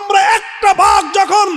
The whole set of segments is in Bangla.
আমরা একটা বাঘ যখন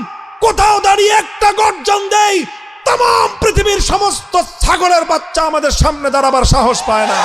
কোথাও দাঁড়িয়ে একটা গর্জন দেই তাম পৃথিবীর সমস্ত ছাগলের বাচ্চা আমাদের সামনে দাঁড়াবার সাহস পায় না।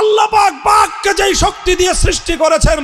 আল্লাহ পাক বাঘকে যেই শক্তি দিয়ে সৃষ্টি করেছেন,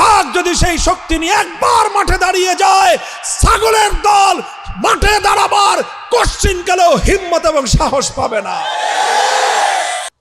বাঘ যদি সেই শক্তি নিয়ে একবার মাঠে দাঁড়িয়ে যায়, ছাগলের দল মাঠে দাঁড়াবার কশ্চিন গেলেও হিম্মত এবং সাহস পাবে না।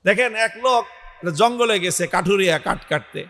দেখেন এক লোক জঙ্গলে গেছে কাঠুরিয়া কাঠ কাটতে।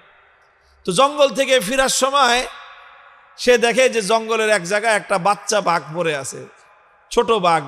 তো জঙ্গল থেকে ফেরার সময় সে দেখে যে জঙ্গলের এক জায়গায় একটা বাচ্চা বাঘ পড়ে আছে, ছোট বাঘ।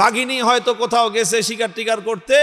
বাঘিনী হয়তো কোথাও গেছে শিকার টিকার করতে।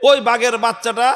ওই বাঘের বাচ্চাটা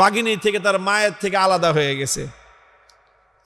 বাঘিনী থেকে তার মায়ের থেকে আলাদা হয়ে গেছে।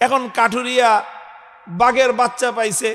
এখন কাঠুরিয়া বাঘের বাচ্চা পাইছে,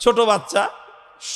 ছোট বাচ্চা,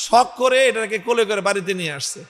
শখ করে এটাকে কোলে করে বাড়িতে নিয়ে আসছে।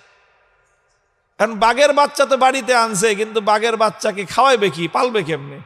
এখন বাঘের বাচ্চা তো বাড়িতে আনছে, কিন্তু বাঘের বাচ্চাকে খাওয়াইবে কি, পালবে কেমনে?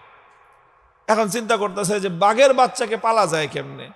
এখন চিন্তা করতেছে যে বাঘের বাচ্চাকে পালা যায় কেমনে?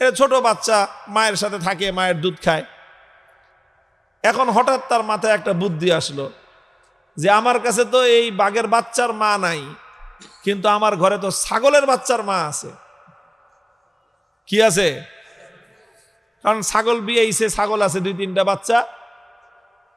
এটা ছোট বাচ্চা মায়ের সাথে থাকে, মায়ের দুধ খায়। এখন হঠাৎ তার মাথায় একটা বুদ্ধি আসলো যে আমার কাছে তো এই বাঘের বাচ্চার মা নাই, কিন্তু আমার ঘরে তো ছাগলের বাচ্চার মা আছে। কি আছে? কারণ ছাগল বিয়েছে ছাগল আছে, দুই তিনটা বাচ্চা।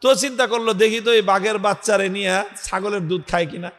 তো চিন্তা করল, দেখি তো এই বাঘের বাচ্চারে নিয়ে ছাগলের দুধ খায় কিনা।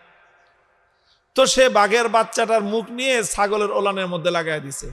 তো সে বাঘের বাচ্চাটার মুখ নিয়ে ছাগলের ওলানের মধ্যে লাগাই দিছে।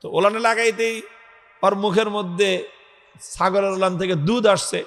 তো ওলানে লাগাইতেই ওর মুখের মধ্যে ছাগলের ওলান থেকে দুধ আসছে।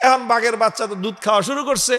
এখন বাঘের বাচ্চা তো দুধ খাওয়া শুরু করছে।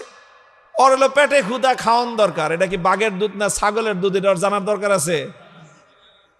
ওর হলো পেটে ক্ষুদা খাওয়ান দরকার। এটা কি বাঘের দুধ না ছাগলের দুধ? এটা ওর জানার দরকার আছে।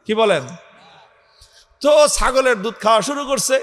কি বলেন? তো ছাগলের দুধ খাওয়া শুরু করছে।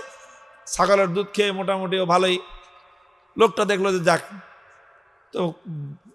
ছাগলের দুধ খেয়ে মোটামুটি ও ভালোই। লোকটা দেখল যে যাক, তো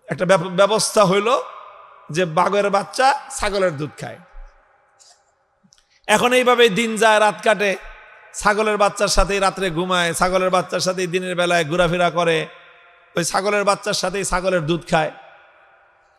একটা ব্যবস্থা হইল যে বাঘের বাচ্চা ছাগলের দুধ খায়। এখন এইভাবে দিন যায়, রাত কাটে, ছাগলের বাচ্চার সাথেই রাত্রে ঘুমায়, ছাগলের বাচ্চার সাথেই দিনের বেলায় ঘোরাফেরা করে, ওই ছাগলের বাচ্চার সাথেই ছাগলের দুধ খায়।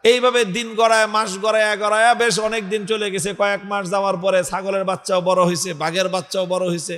এইভাবে দিন গড়ায়, মাস গড়ায় গড়ায় বেশ অনেক দিন চলে গেছে। কয়েক মাস যাওয়ার পরে ছাগলের বাচ্চাও বড় হয়েছে বাঘের বাচ্চাও বড় হয়েছে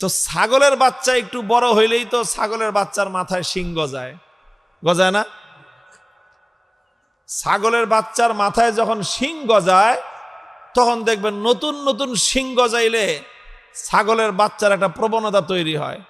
তো ছাগলের বাচ্চা একটু বড় হইলেই তো ছাগলের বাচ্চার মাথায় শিং গজায়। গজায় না? ছাগলের বাচ্চার মাথায় যখন শিং গজায়, তখন দেখবেন নতুন নতুন শিং গজাইলে ছাগলের বাচ্চার একটা প্রবণতা তৈরি হয়।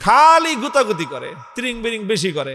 খালি গুতাগুতি করে, ত্রিং বিরিং বেশি করে।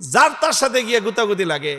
যার তার সাথে গিয়ে গুতাগুতি লাগে,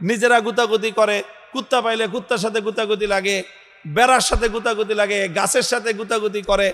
নিজেরা গুতাগুতি করে, কুত্তা পাইলে কুত্তার সাথে গুতাগুতি লাগে, বেড়ার সাথে গুতাগুতি লাগে, গাছের সাথে গুতাগুতি করে,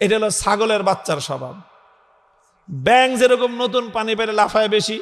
এটা হলো ছাগলের বাচ্চার স্বভাব। ব্যাং যেরকম নতুন পানি পেলে লাফায় বেশি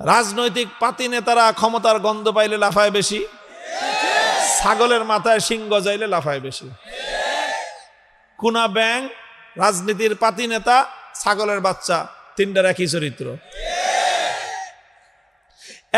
রাজনৈতিক পাতি নেতারা ক্ষমতার গন্ধ পাইলে লাফায় বেশি, ছাগলের মাথায় সিং গজাইলে লাফায় বেশি। কুনা ব্যাং, রাজনীতির পাতি নেতা, ছাগলের বাচ্চা, তিনটার একই চরিত্র।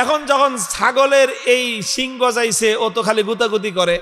এখন যখন ছাগলের এই শিং গজাইছে, ও তো খালি গুতাগুতি করে।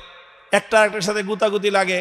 একটা একটার সাথে গুতাগুতি লাগে,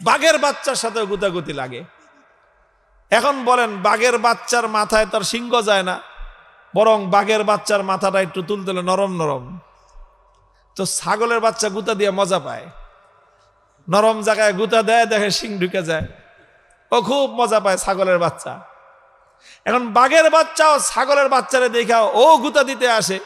বাঘের বাচ্চার সাথেও গুতাগুতি লাগে। এখন বলেন, বাঘের বাচ্চার মাথায় তার সিংহ যায় না। বরং বাঘের বাচ্চার মাথাটা একটু তুলতে নরম নরম। তো ছাগলের বাচ্চা গুতা দিয়ে মজা পায়। নরম জায়গায় গুতা দেয়, দেখে শিং ঢুকে যায়। ও খুব মজা পায় ছাগলের বাচ্চা। এখন বাঘের বাচ্চাও ছাগলের বাচ্চারে দেখা ও গুতা দিতে আসে।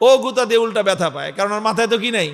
ও গুতা দিয়ে উল্টা ব্যথা পায়, কারণ ওর মাথায় তো কি নাই?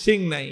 শিং নাই।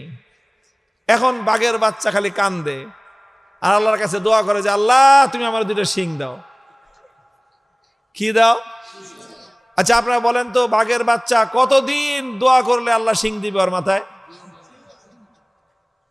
এখন বাঘের বাচ্চা খালি কান্দে। আর আল্লাহর কাছে দোয়া করে যে, আল্লাহ, তুমি আমার দুটো শিং দাও। কি দাও? আচ্ছা আপনারা বলেন তো, বাঘের বাচ্চা কতদিন দোয়া করলে আল্লাহ শিং দিবে ওর মাথায়?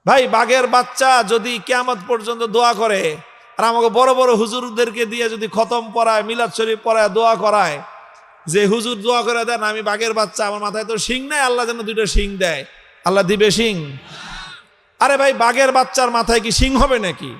ভাই, বাঘের বাচ্চা যদি কেয়ামত পর্যন্ত দোয়া করে, আর আমাকে বড় বড় হুজুরদেরকে দিয়ে যদি খতম পড়ায় মিলাদ শরীফ পড়ায় দোয়া করায়, যে হুজুর দোয়া করে দেন, আমি বাঘের বাচ্চা, আমার মাথায় তো শিং নাই, আল্লাহ যেন দুটো শিং দেয়। আল্লাহ দিবে শিং? আরে ভাই, বাঘের বাচ্চার মাথায় কি শিং হবে নাকি?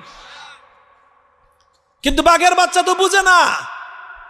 কিন্তু বাঘের বাচ্চা তো বুঝে না।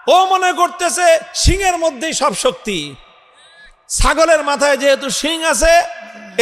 ও মনে করতেছে শিংয়ের মধ্যেই সব শক্তি। ছাগলের মাথায় যেহেতু শিং আছে,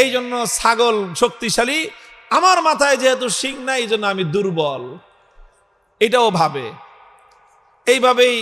এই জন্য ছাগল শক্তিশালী। আমার মাথায় যেহেতু শিং নাই, এই জন্য আমি দুর্বল। এটাও ভাবে। এইভাবেই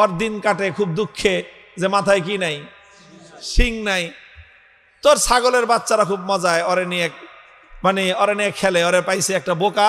ওর দিন কাটে খুব দুঃখে যে মাথায় কি নাই? শিং নাই। তোর ছাগলের বাচ্চারা খুব মজায়, ওরে নিয়ে মানে ওরে নিয়ে খেলে, ওরে পাইছে একটা বোকা।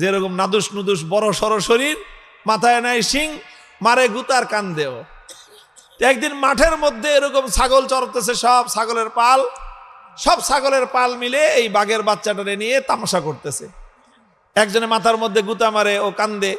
যেরকম নাদুস নুদুস বড় সড় শরীর, মাথায় নাই শিং মারে গুতার কান দেও। একদিন মাঠের মধ্যে এরকম ছাগল চড়তেছে সব ছাগলের পাল, সব ছাগলের পাল মিলে এই বাঘের বাচ্চাটারে নিয়ে তামাশা করতেছে। একজনে মাথার মধ্যে গুতা মারে, ও কান্দে।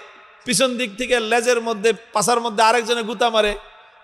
পিছন দিক থেকে লেজের মধ্যে, পাশার মধ্যে আরেকজনে গুতা মারে।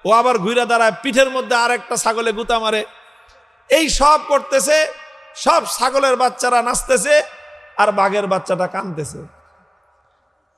ও আবার ঘুরে দাঁড়ায়, পিঠের মধ্যে আরেকটা ছাগলে গুতা মারে। এই সব করতেছে, সব ছাগলের বাচ্চারা নাচতেছে আর বাঘের বাচ্চাটা কানতেছে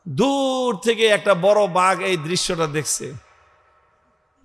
দূর থেকে একটা বড় বাঘ এই দৃশ্যটা দেখছে।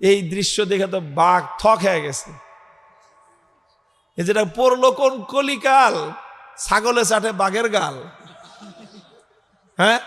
এই দৃশ্য দেখে তো বাঘ থক হয়ে গেছে। যেটা পড়ল কোন কলিকাল ছাগলে চাটে বাঘের গাল। হ্যাঁ?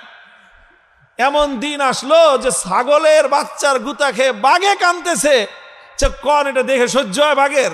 এমন দিন আসলো যে ছাগলের বাচ্চার গুতা খেয়ে বাঘে কানতেছে। কন এটা দেখে সহ্য হয় বাঘের?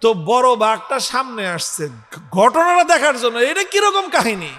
তো বড় বাঘটা সামনে আসছে। ঘটনাটা দেখার জন্য। এটা কীরকম কাহিনী?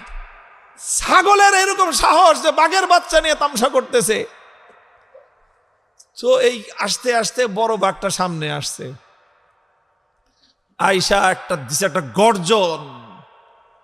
ছাগলের এরকম সাহস যে বাঘের বাচ্চা নিয়ে তামসা করতেছে। তো এই আস্তে আস্তে বড় বাঘটা সামনে আসছে। আইসা একটা দিছে একটা গর্জন।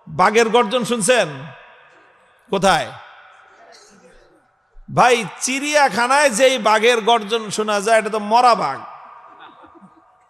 বাঘের গর্জন শুনছেন? কোথায়? ভাই, চিড়িয়াখানায় যেই বাঘের গর্জন শোনা যায়, এটা তো মরা বাঘ।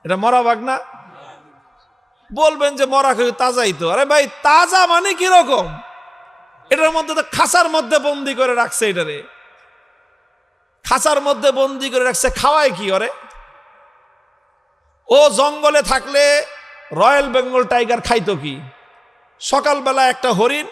এটা মরা বাঘ না? বলবেন যে মরা কেউ তাজাই তো। আরে ভাই, তাজা মানে কীরকম? এটার মধ্যে তো খাঁচার মধ্যে বন্দি করে রাখছে এটারে। খাঁচার মধ্যে বন্দি করে রাখছে, খাওয়ায় কি ওরে? ও জঙ্গলে থাকলে রয়্যাল বেঙ্গল টাইগার খাইতো কি? সকালবেলা একটা হরিণ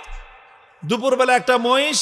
দুপুরবেলা একটা মহিষ,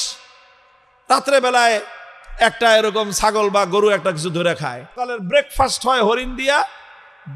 রাত্রেবেলায় একটা এরকম ছাগল বা গরু একটা কিছু ধরে খায়। সকালের ব্রেকফাস্ট হয় হরিণ দিয়া,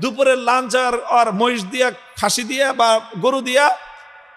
দুপুরের লাঞ্চ আর মহিষ দিয়া, খাসি দিয়া বা গরু দিয়া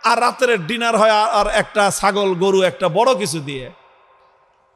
আর রাত্রের ডিনার হয় আর- একটা ছাগল, গরু, একটা বড় কিছু দিয়ে।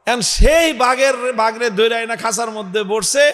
এখন সেই বাঘের বাঘরে দৈরাই না খাঁচার মধ্যে বসছে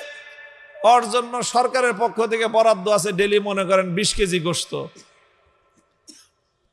ওর জন্য সরকারের পক্ষ থেকে বরাদ্দ আছে ডেলি মনে করেন বিশ কেজি গোস্ত।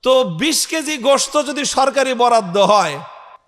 তো বিশ কেজি গোস্ত যদি সরকারি বরাদ্দ হয়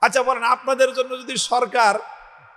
আচ্ছা বলেন আপনাদের জন্য যদি সরকার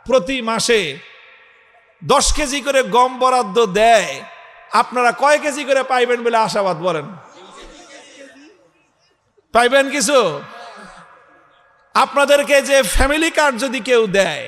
প্রতি মাসে দশ কেজি করে গম বরাদ্দ দেয়, আপনারা কয় কেজি করে পাইবেন বলে আশাবাদ বলেন? পাইবেন কিছু? আপনাদেরকে যে ফ্যামিলি কার্ড যদি কেউ দেয়,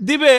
দিবে।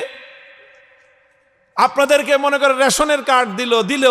আপনাদেরকে মনে করে রেশনের কার্ড দিল দিল।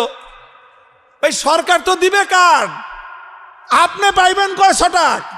ওই সরকার তো দিবে কার্ড আপনি পাইবেন কয়শো টাকা?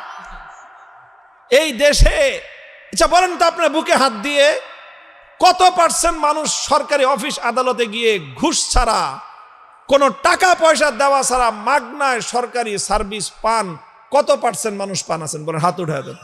এই দেশে আচ্ছা বলেন তো আপনার বুকে হাত দিয়ে কত পার্সেন্ট মানুষ সরকারি অফিস আদালতে গিয়ে ঘুষ ছাড়া কোনো টাকা পয়সা দেওয়া ছাড়া মাগনায় সরকারি সার্ভিস পান, কত পার্সেন্ট মানুষ পান আছেন? বলেন, হাত উঠে দেন।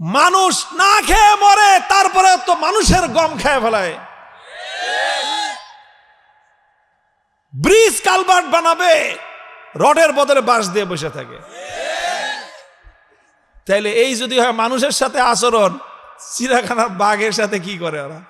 মানুষ না খেয়ে মরে, তারপরে তো মানুষের গম খেয়ে ফেলায়। ব্রিজ কালভার্ট বানাবে, রডের বদলে বাঁশ দিয়ে বসে থাকে। তাইলে এই যদি হয় মানুষের সাথে আচরণ চিড়াখানার বাঘের সাথে কি করে ওরা?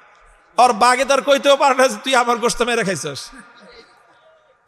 ওর বাঘে তার কইতেও পারে না যে তুই আমার গোস্ত মেরে খাইছস।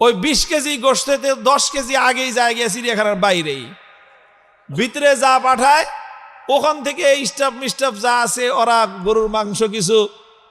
ওই বিশ কেজি গোস্তেতে দশ কেজি আগেই যায় গিয়ে চিড়িয়াখানার বাইরেই। ভিতরে যা পাঠায়, ওখান থেকে স্টাফ মিস্টাফ যা আছে, ওরা গরুর মাংস কিছু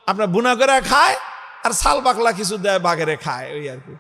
আপনার বুনা করে খায় আর শাল পাকলা কিছু দেয় বাঘেরে খায়, ওই আর কি।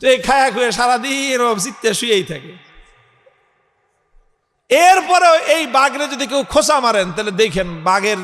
তো এই খায়া খুয়ে সারাদিন চিত্তে শুয়েই থাকে। এরপরে এই বাঘরে যদি কেউ খোসা মারেন, তাহলে দেখেন বাঘের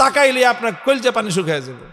তাকাইলে আপনার কলজে পানি শুকিয়ে যাবে।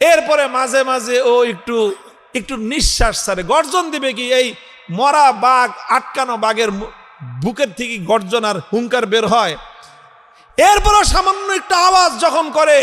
এরপরে মাঝে মাঝে ও একটু একটু নিঃশ্বাস ছাড়ে। গর্জন দিবে কি, এই মরা বাঘ, আটকানো বাঘের বুকের থেকে গর্জন আর হুঙ্কার বের হয়। এরপরও সামান্য একটা আওয়াজ যখন করে,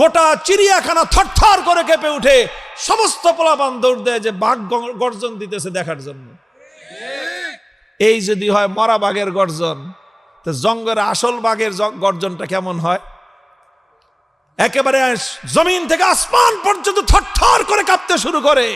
গোটা চিড়িয়াখানা থরথর করে কেঁপে উঠে। সমস্ত পোলাপান দৌড় দেয় যে বাঘ গর্জন দিতেছে দেখার জন্য। এই যদি হয় মরা বাঘের গর্জন তো জঙ্গলের আসল বাঘের গর্জনটা কেমন হয়? একেবারে জমিন থেকে আসমান পর্যন্ত থরথর করে কাঁপতে শুরু করে।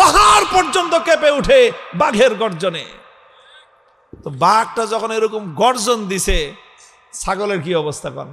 পাহাড় পর্যন্ত কেঁপে উঠে বাঘের গর্জনে। তো বাঘটা যখন এরকম গর্জন দিছে, ছাগলের কি অবস্থা কর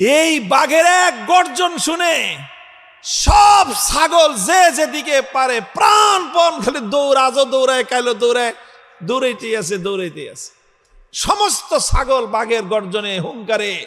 এই বাঘের এক গর্জন শুনে সব ছাগল যে যেদিকে পারে প্রাণপণ খালি দৌড় আজও দৌড়ায়, কাইলো দৌড়ায়। দৌড়াইতেই আছে দৌড়াইতেই আছে। সমস্ত ছাগল বাঘের গর্জনে, হুঙ্কারে,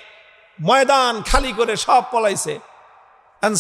ময়দান খালি করে সব পলাইছে।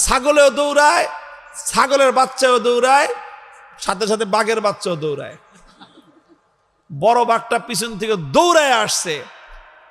ছাগলেও দৌড়ায়, ছাগলের বাচ্চাও দৌড়ায়, সাথে সাথে বাঘের বাচ্চাও দৌড়ায়। বড় বাঘটা পিছন থেকে দৌড়ায় আসছে।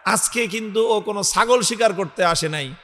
আজকে কিন্তু ও কোনো ছাগল শিকার করতে আসে নাই।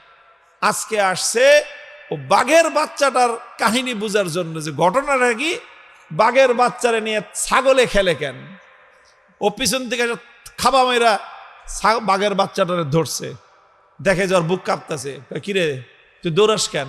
আজকে আসছে ও বাঘের বাচ্চাটার কাহিনী বোঝার জন্য যে ঘটনাটা কি? বাঘের বাচ্চারে নিয়ে ছাগলে খেলে কেন? ও পিছন থেকে খাবা মেয়েরা বাঘের বাচ্চাটারে ধরছে। দেখে যে ওর বুক কাঁপতেছে। কিরে, তুই দৌড়াস কেন?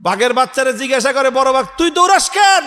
বাঘের বাচ্চারে জিজ্ঞাসা করে, বড় বাঘ, তুই দৌড়াস কেন?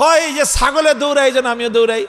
কয় যে ছাগলে দৌড়াই যেন আমিও দৌড়াই।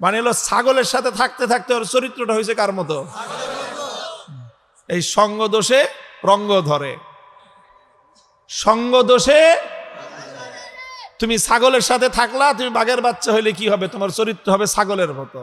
মানে হলো ছাগলের সাথে থাকতে থাকতে ওর চরিত্রটা হয়েছে কার মতো? এই সঙ্গ দোষে রঙ্গ ধরে। সঙ্গ দোষে তুমি ছাগলের সাথে থাকলা, তুমি বাঘের বাচ্চা হইলে কি হবে? তোমার চরিত্র হবে ছাগলের মতো।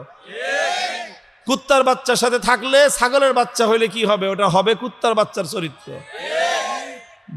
কুত্তার বাচ্চার সাথে থাকলে ছাগলের বাচ্চা হইলে কি হবে? ওটা হবে কুত্তার বাচ্চার চরিত্র।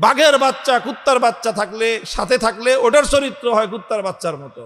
বাঘের বাচ্চা, কুত্তার বাচ্চা থাকলে, সাথে থাকলে ওটার চরিত্র হয় কুত্তার বাচ্চার মতো।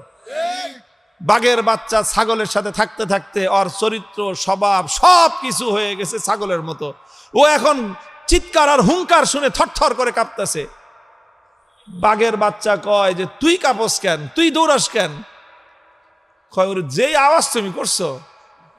বাঘের বাচ্চা ছাগলের সাথে থাকতে থাকতে ওর চরিত্র, স্বভাব সব কিছু হয়ে গেছে ছাগলের মতো। ও এখন চিৎকার আর হুঙ্কার শুনে থরথর করে কাঁপতেছে। বাঘের বাচ্চা কয় যে, তুই কাঁপস কেন? তুই দৌড়াস কেন? কয় যেই আওয়াজ তুমি করছ,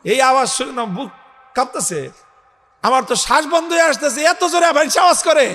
এই আওয়াজ শুনে না বুক কাঁপতেছে। আমার তো শ্বাস বন্ধ হয়ে আসতেছে, এত জোরে আবার আওয়াজ করে?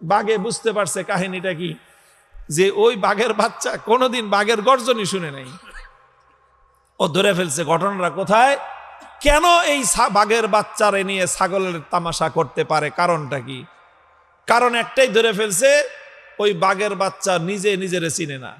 বাঘে বুঝতে পারছে কাহিনীটা কি, যে ওই বাঘের বাচ্চা কোনোদিন বাঘের গর্জনই শুনে নাই। ও ধরে ফেলছে, ঘটনাটা কোথায়? কেন এই বাঘের বাচ্চারে নিয়ে ছাগলের তামাশা করতে পারে? কারণটা কি? কারণ একটাই ধরে ফেলছে, ওই বাঘের বাচ্চা নিজে নিজেরে চিনে না।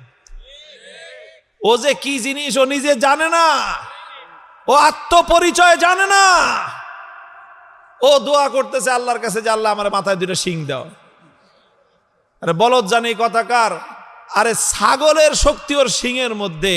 ও যে কি জিনিস ও নিজে জানে না, ও আত্মপরিচয় জানে না। ও দোয়া করতেছে আল্লাহর কাছে যে আল্লাহ আমার মাথায় দুটো শিং দাও। আরে বলদ জানি কথাকার আরে ছাগলের শক্তি ওর শিংয়ের মধ্যে,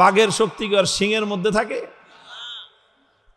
বাঘের শক্তি কি ওর শিংয়ের মধ্যে থাকে?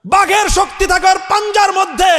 বাঘের শক্তি থাকে ওর পাঞ্জার মধ্যে।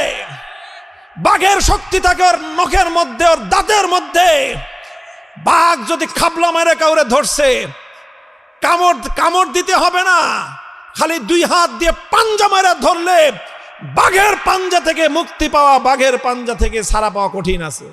বাঘের শক্তি থাকে ওর নখের মধ্যে, ওর দাঁতের মধ্যে। বাঘ যদি খাবলা মেরে কাউরে ধরছে, কামড় কামড় দিতে হবে না। খালি দুই হাত দিয়ে পাঞ্জা মেরে ধরলে বাঘের পাঞ্জা থেকে মুক্তি পাওয়া, বাঘের পাঞ্জা থেকে সারা পাওয়া কঠিন আছে।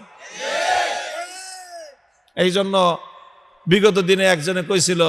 এই জন্য বিগত দিনে একজনে কইছিল,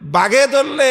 বাঘে ধরলে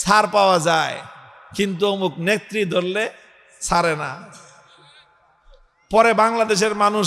ছাড় পাওয়া যায়, কিন্তু অমুক নেত্রী ধরলে ছাড়ে না। পরে বাংলাদেশের মানুষ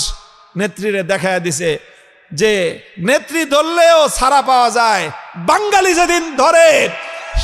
নেত্রীরে দেখায় দিছে যে নেত্রী ধরলেও ছাড়া পাওয়া যায়। বাঙালি যেদিন ধরে,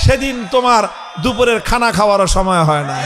সেদিন তোমার দুপুরের খানা খাওয়ারও সময় হয় না।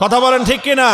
কথা বলেন ঠিক কিনা?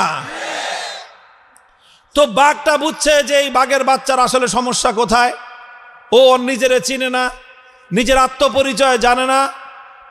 তো বাঘটা বুঝছে যে এই বাঘের বাচ্চার আসলে সমস্যা কোথায়। ও ওর নিজেরে চিনে না, নিজের আত্মপরিচয় জানে না।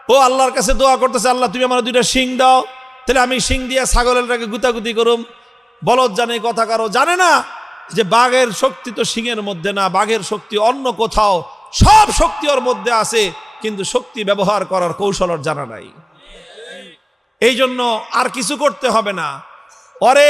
ও আল্লাহর কাছে দোয়া করতেছে, আল্লাহ, তুমি আমার দুইটা শিং দাও। তাহলে আমি শিং দিয়ে ছাগলেরটাকে গুতাগুতি করুম, বলদ জানে কথা কারও জানে না যে বাঘের শক্তি তো শিংয়ের মধ্যে না, বাঘের শক্তি অন্য কোথাও, সব শক্তি ওর মধ্যে আছে, কিন্তু শক্তি ব্যবহার করার কৌশল ওর জানা নাই। এই জন্য আর কিছু করতে হবে না। ওরে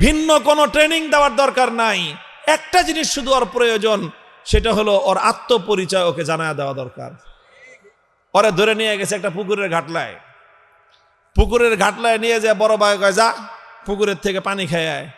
ভিন্ন কোনো ট্রেনিং দেওয়ার দরকার নাই। একটা জিনিস শুধু ওর প্রয়োজন, সেটা হলো ওর আত্মপরিচয় ওকে জানা দেওয়া দরকার। ওরে ধরে নিয়ে গেছে একটা পুকুরের ঘাটলায়। পুকুরের ঘাটলায় নিয়ে যায়, বড় ভাই কয়, যা, পুকুরের থেকে পানি খেয়ে আয়।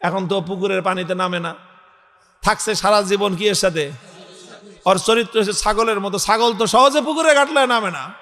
এখন তো পুকুরের পানিতে নামে না। থাকছে সারা জীবন কি এর সাথে? ওর চরিত্র হচ্ছে ছাগলের মতো। ছাগল তো সহজে পুকুরে ঘাটলায় নামে না।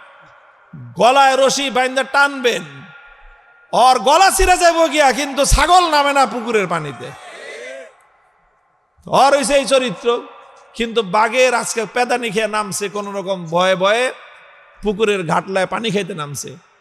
গলায় রশি বাইন্দা টানবেন। ওর গলা ছিঁড়ে যাব গিয়া, কিন্তু ছাগল নামে না পুকুরের পানিতে। ওর হয়েছে এই চরিত্র। কিন্তু বাঘের আজকে পেদানি খেয়ে নামছে, কোন রকম ভয়ে ভয়ে পুকুরের ঘাটলায় পানি খাইতে নামছে।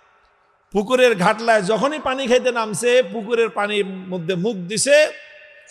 পুকুরের ঘাটলায় যখনই পানি খাইতে নামছে, পুকুরের পানির মধ্যে মুখ দিছে,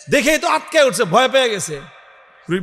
দেখেই তো আটকে উঠছে, ভয় পেয়ে গেছে।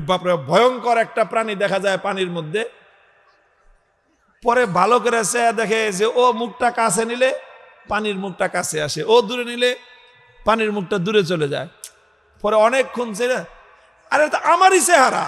বাপরে, ভয়ঙ্কর একটা প্রাণী দেখা যায় পানির মধ্যে। পরে ভালো করে সে দেখে যে, ও মুখটা কাছে নিলে, পানির মুখটা কাছে আসে। ও দূরে নিলে, পানির মুখটা দূরে চলে যায়। পরে অনেকক্ষণ ছেড়ে আরে, এটা আমারই চেহারা।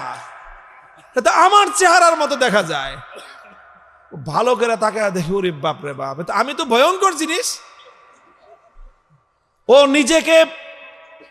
এটা আমার চেহারার মতো দেখা যায়। ভালো করে তাকে দেখে, ওরে বাপরে বাপ আমি তো ভয়ঙ্কর জিনিস। ও নিজেকে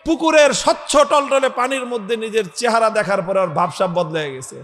পুকুরের স্বচ্ছ টলটলে পানির মধ্যে নিজের চেহারা দেখার পরে ওর ভাবসাব বদলে গেছে।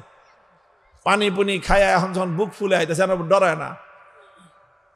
পানি পুনি খায়া এখন যখন বুক ফুলে আইতেছে আমার ডরায় না।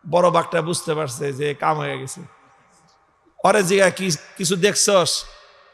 বড় বাঘটা বুঝতে পারছে যে কাম হয়ে গেছে। পরে জিগা কি, কিছু দেখছস?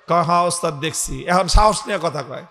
ক হ্যাঁ ওস্তাদ দেখছি। এখন সাহস নিয়ে কথা কয়,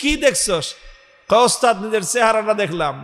কি দেখছস? কয়, ওস্তাদ, নিজের চেহারাটা দেখলাম।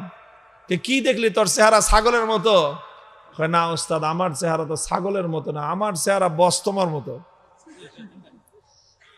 কে দেখলি? তোর চেহারা ছাগলের মতো। না ওস্তাদ আমার চেহারা তো ছাগলের মতো না, আমার চেহারা বস্তমার মতো।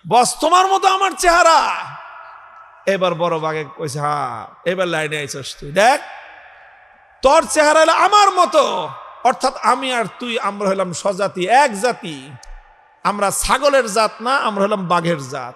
বস্তমার মতো আমার চেহারা। এবার বড় বাগে কইছে হ্যাঁ এবার লাইনে আইছস তুই। দেখ, তোর চেহারা হলো আমার মতো। অর্থাৎ আমি আর তুই আমরা হলাম স্বজাতি, এক জাতি। আমরা ছাগলের জাত না, আমরা হলাম বাঘের জাত।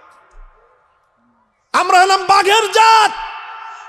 আমরা হলাম বাঘের জাত।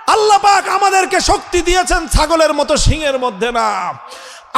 আল্লাহ পাক আমাদেরকে শক্তি দিয়েছেন ছাগলের মতো সিংহের মধ্যে না।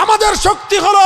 আমাদের শক্তি হলো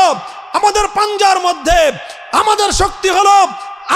আমাদের পাঞ্জার মধ্যে, আমাদের শক্তি হলো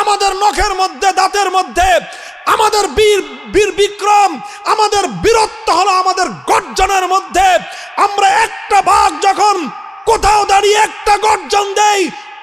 আমাদের নখের মধ্যে, দাঁতের মধ্যে। আমাদের বীর বীর বিক্রম, আমাদের বীরত্ব হলো আমাদের গর্জনের মধ্যে। আমরা একটা বাঘ যখন কোথাও দাঁড়িয়ে একটা গর্জন দেই,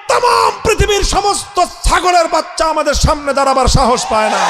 তাম পৃথিবীর সমস্ত ছাগলের বাচ্চা আমাদের সামনে দাঁড়াবার সাহস পায় না।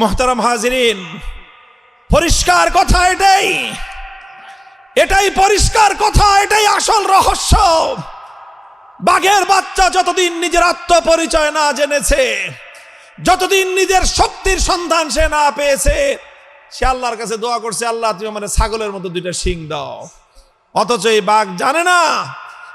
মোহতারাম হাজিরিন, পরিষ্কার কথা এটাই। এটাই পরিষ্কার কথা, এটাই আসল রহস্য। বাঘের বাচ্চা যতদিন নিজের আত্মপরিচয় না জেনেছে, যতদিন নিজের শক্তির সন্ধান সে না পেয়েছে, সে আল্লাহর কাছে দোয়া করছে, আল্লাহ তুমি আমার ছাগলের মতো দুইটা শিং দাও। অথচ এই বাঘ জানে না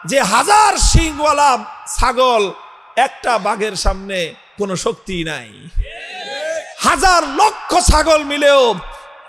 যে হাজার শিংওয়ালা ছাগল একটা বাঘের সামনে কোনো শক্তি নাই। হাজার লক্ষ ছাগল মিলেও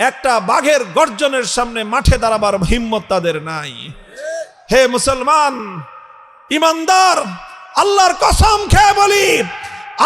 একটা বাঘের গর্জনের সামনে মাঠে দাঁড়াবার হিম্মত তাদের নাই। হে মুসলমান, ইমানদার, আল্লাহর কসম খেয়ে বলি,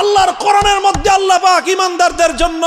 আল্লাহর কোরআনের মধ্যে আল্লাহ পাক ইমানদারদের জন্য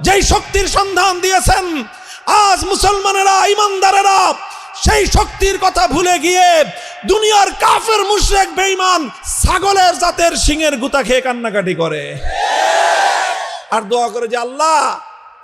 যেই শক্তির সন্ধান দিয়েছেন, আজ মুসলমানেরা, ইমানদারেরা সেই শক্তির কথা ভুলে গিয়ে দুনিয়ার কাফের মুশরেক বেঈমান ছাগলের জাতের সিংয়ের গুতা খেয়ে কান্নাকাটি করে। আর দোয়া করে যে আল্লাহ,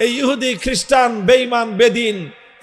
এই ইহুদি, খ্রিস্টান, বেঈমান, বেদিন,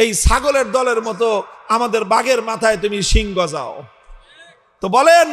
এই ছাগলের দলের মতো আমাদের বাঘের মাথায় তুমি সিং গজাও। তো বলেন,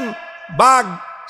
বাঘ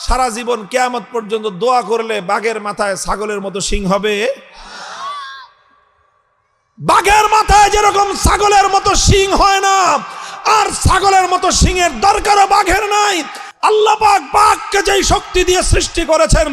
সারা জীবন কেয়ামত পর্যন্ত দোয়া করলে বাঘের মাথায় ছাগলের মতো সিং হবে? বাঘের মাথায় যেরকম ছাগলের মতো সিং হয় না, আর ছাগলের মতো সিংয়ের দরকারও বাঘের নাই। আল্লাহ পাক বাঘকে যেই শক্তি দিয়ে সৃষ্টি করেছেন,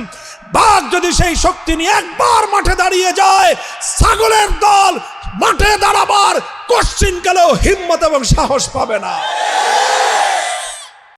বাঘ যদি সেই শক্তি নিয়ে একবার মাঠে দাঁড়িয়ে যায়, ছাগলের দল মাঠে দাঁড়াবার কশ্চিন কালেও হিম্মত এবং সাহস পাবে না।